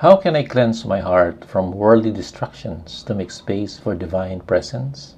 How can I cleanse my heart from worldly distractions to make space for divine presence?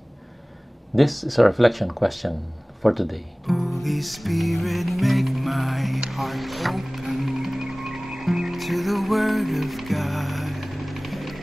This is a reflection question for today. Holy Spirit, make my heart open to the Word of God.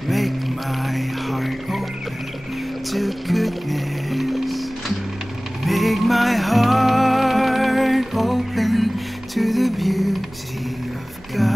Make my heart open to goodness. Make my heart open to the beauty of God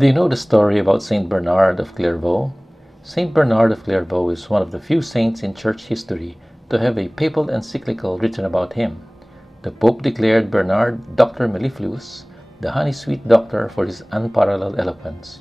Do you know the story about Saint Bernard of Clairvaux? Saint Bernard of Clairvaux is one of the few saints in church history to have a papal encyclical written about him. The Pope declared Bernard Doctor Mellifluus, the honey sweet doctor for his unparalleled eloquence.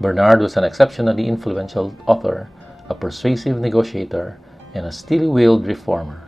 Bernard was an exceptionally influential author, a persuasive negotiator, and a steely willed reformer.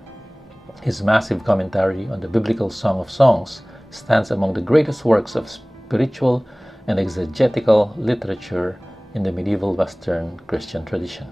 His massive commentary on the biblical Song of Songs stands among the greatest works of spiritual and exegetical literature in the medieval Western Christian tradition.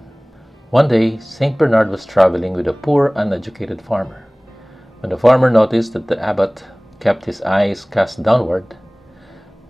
One day, St. Bernard was traveling with a poor, uneducated farmer. When the farmer noticed that the abbot kept his eyes cast downward,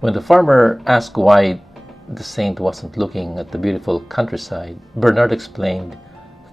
when the farmer asked why the saint wasn't looking at the beautiful countryside, Bernard explained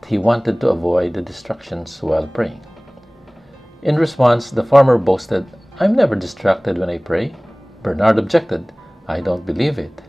he wanted to avoid the distractions while praying. In response, the farmer boasted, I'm never distracted when I pray. Bernard objected, I don't believe it.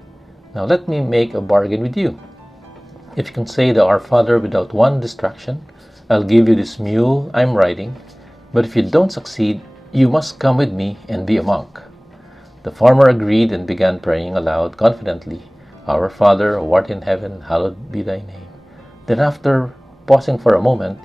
Now let me make a bargain with you. If you can say the Our Father without one distraction, I'll give you this mule I'm riding. But if you don't succeed, you must come with me and be a monk. The farmer agreed and began praying aloud confidently, Our Father, who art in heaven, hallowed be thy name. Then, after pausing for a moment,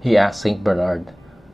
he asked St. Bernard,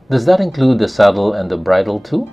Does that include the saddle and the bridle too?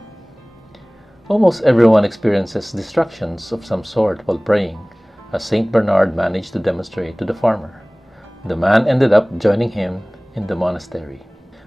Almost everyone experiences distractions of some sort while praying, as St. Bernard managed to demonstrate to the farmer. The man ended up joining him in the monastery.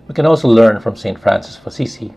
We can also learn from St. Francis of Assisi.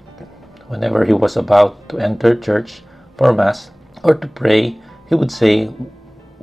Whenever he was about to enter church for Mass or to pray, he would say,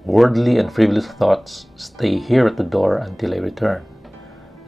Worldly and frivolous thoughts, stay here at the door until I return.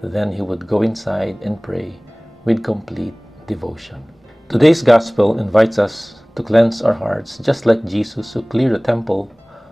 Then he would go inside and pray with complete devotion. Today's Gospel invites us to cleanse our hearts just like Jesus who cleared the temple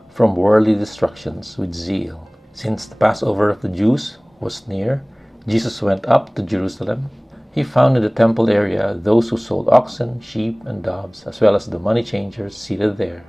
from worldly distractions with zeal. Since the Passover of the Jews was near, Jesus went up to Jerusalem. He found in the temple area those who sold oxen, sheep, and doves, as well as the money changers seated there.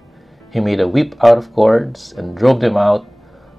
He made a whip out of cords and drove them out,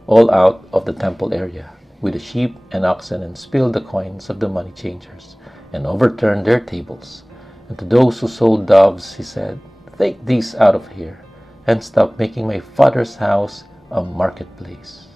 all out of the temple area, with the sheep and oxen, and spilled the coins of the money changers, and overturned their tables. And to those who sold doves, he said, Take these out of here, and stop making my Father's house a marketplace.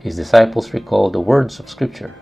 His disciples recalled the words of Scripture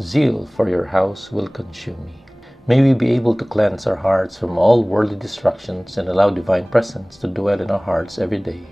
Zeal for your house will consume me. May we be able to cleanse our hearts from all worldly distractions and allow divine presence to dwell in our hearts every day,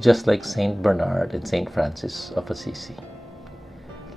just like Saint Bernard and Saint Francis of Assisi.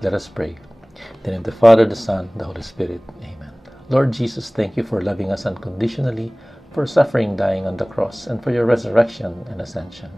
Let us pray. The name of the Father, the Son, the Holy Spirit. Amen. Lord Jesus, thank you for loving us unconditionally, for suffering, dying on the cross, and for your resurrection and ascension.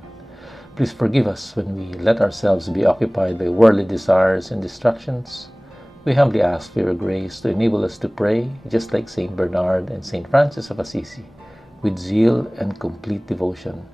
Please forgive us when we let ourselves be occupied by worldly desires and distractions. We humbly ask for your grace to enable us to pray, just like St. Bernard and St. Francis of Assisi, with zeal and complete devotion,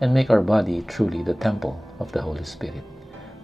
and make our body truly the temple of the Holy Spirit.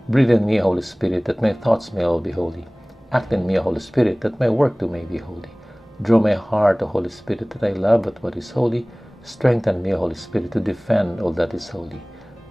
Breathe in me, Holy Spirit, that my thoughts may all be holy. Act in me, Holy Spirit, that my work too may be holy. Draw my heart, O Holy Spirit, that I love but what is holy. Strengthen me, Holy Spirit, to defend all that is holy.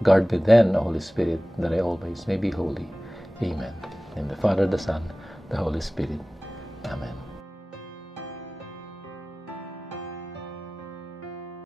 Guard me then, O Holy Spirit, that I always may be holy. Amen. In the Father, the Son, the Holy Spirit. Amen.